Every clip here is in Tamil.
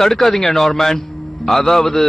தடுக்காதீங்க நார்மன் அதாவது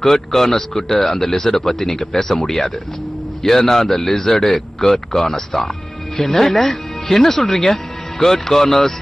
கர்ட் கார்னஸ் கிட்ட அந்த லிசர்ட பத்தி நீங்க பேச முடியாது. ஏன்னா அந்த லிசர்டு கர்ட் கார்னஸ் தான். என்ன? என்ன? சொல்றீங்க? கர்ட் கார்னஸ்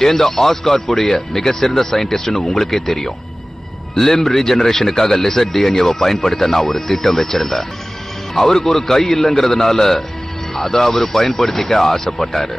இந்த ஆஸ்கார் உடைய மிக சிறந்த சயின்டிஸ்ட்னு உங்களுக்கே தெரியும். லிம் ரீஜெனரேஷனுக்காக லிசர்ட் டிஎன்ஏவை பயன்படுத்த நான் ஒரு திட்டம் வச்சிருந்தேன். அவருக்கு ஒரு கை இல்லைங்கிறதுனால அதை அவர் பயன்படுத்திக்க ஆசைப்பட்டாரு.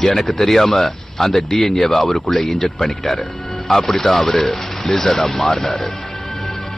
எனக்கு தெரியாம அந்த டிஎன்ஏவை அவருக்குள்ள இன்ஜெக்ட் பண்ணிக்கிட்டாரு. அப்படித்தான் அவரு லிசர்டா மாறினாரு.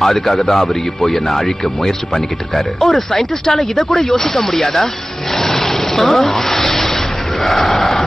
அதுக்காக தான் அவர் இப்போ என்ன அழிக்க முயற்சி பண்ணிக்கிட்டு இருக்காரு. ஒரு சயின்டிஸ்டால இத கூட யோசிக்க முடியாதா?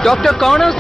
டாக்டர் கார்னஸ்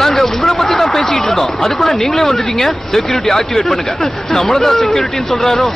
நாங்க உங்களை பத்தி தான் பேசிட்டு இருந்தோம். அதுக்குள்ள நீங்களே வந்துட்டீங்க. செக்யூரிட்டி ஆக்டிவேட் பண்ணுங்க. நம்மளதான் செக்யூரிட்டின்னு சொல்றாரோ?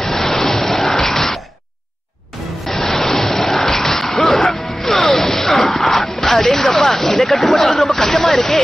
அடேங்கப்பா இத கட்டுப்படுறது ரொம்ப கஷ்டமா இருக்கே.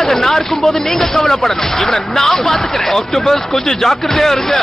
எதுக்காக நான் இருக்கும்போது நீங்க கவலைப்படணும். இவனை நான் பாத்துக்கிறேன் ஆக்டோபஸ் கொஞ்சம் ஜாக்கிரதையா இருங்க.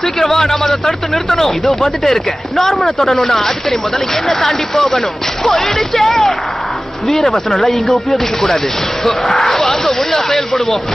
சீக்கிரம் வா நாம அதை தடுத்து நிறுத்தணும். இதோ வந்துட்டே இருக்க. நார்மலை தொடணும்னா அதுக்கு நீ முதல்ல என்ன தாண்டி போகணும். போயிடுச்சே. வீரவசனம் எல்லாம் இங்க உபயோகிக்க கூடாது. வாங்க உள்ள செயல்படுவோம்.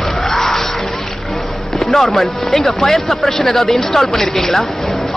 நார்மன் எங்க ஃபயர் சப்ரஷன் ஏதாவது இன்ஸ்டால் பண்ணிருக்கீங்களா?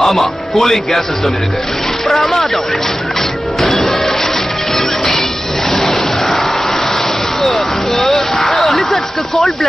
ஆமா கூலிங் கேஸ் சிஸ்டம் இருக்கு. பிரமாதம்.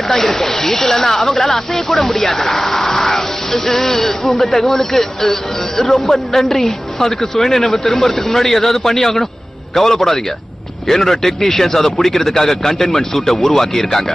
தான் இருக்கும். வீட்டுலனா அவங்களால அசைய கூட முடியாது. உங்க தகவலுக்கு ரொம்ப நன்றி. அதுக்கு சுயநினைவு திரும்பறதுக்கு முன்னாடி ஏதாவது பண்ணி ஆகணும். கவலைப்படாதீங்க. என்னோட டெக்னீஷியன்ஸ் அதை பிடிக்கிறதுக்காக கண்டெய்ன்மெண்ட் சூட்டை உருவாக்கி இருக்காங்க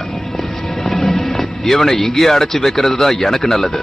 இவனை இங்கேயே அடைச்சு வைக்கிறது தான் எனக்கு நல்லது.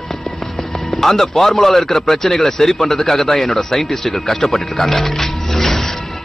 அந்த ஃபார்முலால இருக்கிற பிரச்சனைகளை சரி பண்றதுக்காக தான் என்னோட சயின்டிஸ்டுகள் கஷ்டப்பட்டுட்டு இருக்காங்க.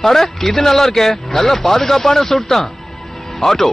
அட இது நல்லா இருக்கே. நல்ல பாதுகாப்பான சூட் தான். ஆட்டோ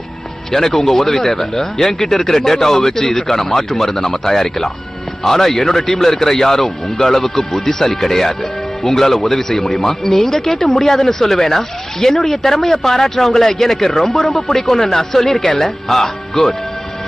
எனக்கு உங்க உதவி தேவை. என்கிட்ட இருக்கிற டேட்டாவை வச்சு இதுக்கான மாற்று மருந்தை நம்ம தயாரிக்கலாம். ஆனா என்னோட டீம்ல இருக்கிற யாரும் உங்க அளவுக்கு புத்திசாலி கிடையாது. உங்களால உதவி செய்ய முடியுமா? நீங்க கேட்டு முடியாதுன்னு சொல்லுவேனா? என்னுடைய திறமைய பாராட்டுறவங்கள எனக்கு ரொம்ப ரொம்ப பிடிக்கும்னு நான் சொல்லியிருக்கேன்ல. ஆ குட்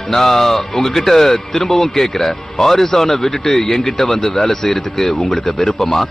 நான் உங்ககிட்ட திரும்பவும் கேக்குறேன் ஹாரிசான விட்டுட்டு என்கிட்ட வந்து வேலை செய்யறதுக்கு உங்களுக்கு விருப்பமா?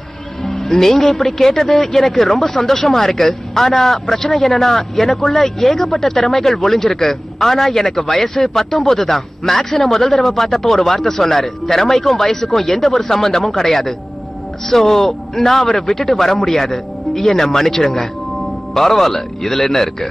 நீங்க இப்படி கேட்டது எனக்கு ரொம்ப சந்தோஷமா இருக்கு. ஆனா பிரச்சனை என்னன்னா எனக்குள்ள ஏகப்பட்ட திறமைகள் ஒளிஞ்சிருக்கு. ஆனா எனக்கு வயசு பத்தொன்பது தான். மேக்ஸ் என்ன முதல் தடவை பார்த்தப்ப ஒரு வார்த்தை சொன்னாரு. திறமைக்கும் வயசுக்கும் எந்த ஒரு சம்பந்தமும் கிடையாது. சோ நான் அவரை விட்டுட்டு வர முடியாது. என்ன மன்னிச்சிடுங்க. பரவாயில்ல. இதுல என்ன இருக்கு?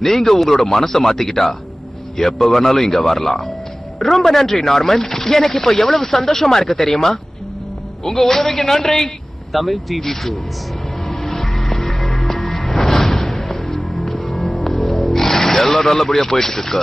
நீங்க உங்களோட மனசை மாத்திக்கிட்டா எப்ப வேணாலும் இங்க வரலாம். ரொம்ப நன்றி நார்மன். எனக்கு இப்போ எவ்வளவு சந்தோஷமா இருக்கு தெரியுமா? உங்க உதவிக்கு நன்றி. Tamil TV Tools. எல்லாம் நல்லபடியா போயிட்டு இருக்கு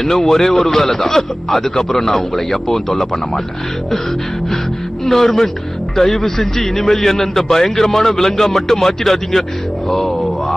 இன்னும் ஒரே ஒரு வேலை தான். அதுக்கப்புறம் நான் உங்களை எப்பவும் தொல்லை பண்ண மாட்டேன். நார்மன் தயவு செஞ்சு இனிமேல் என்ன இந்த பயங்கரமான விலங்கா மட்டும் மாத்திடாதீங்க. ஓ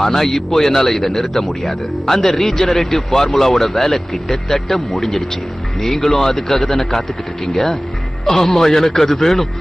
ஆனா இப்போ என்னால இதை நிறுத்த முடியாது. அந்த ரீஜெனரேட்டிவ் ஃபார்முலாவோட வேலை கிட்டத்தட்ட முடிஞ்சிடுச்சு. நீங்களும் அதுக்காக தானே காத்துக்கிட்டு இருக்கீங்க? ஆமா எனக்கு அது வேணும்.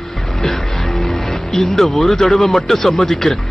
இந்த ஒரு தடவை மட்டும் சம்மதிக்கிறேன்.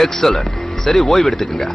எக்ஸலன்ட் சரி ஓய்வு எடுத்துக்கங்க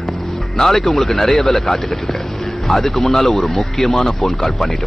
நாளைக்கு உங்களுக்கு நிறைய வேலை காத்துக்கிட்டு இருக்கு. அதுக்கு முன்னால ஒரு முக்கியமான போன் கால் பண்ணிட்டு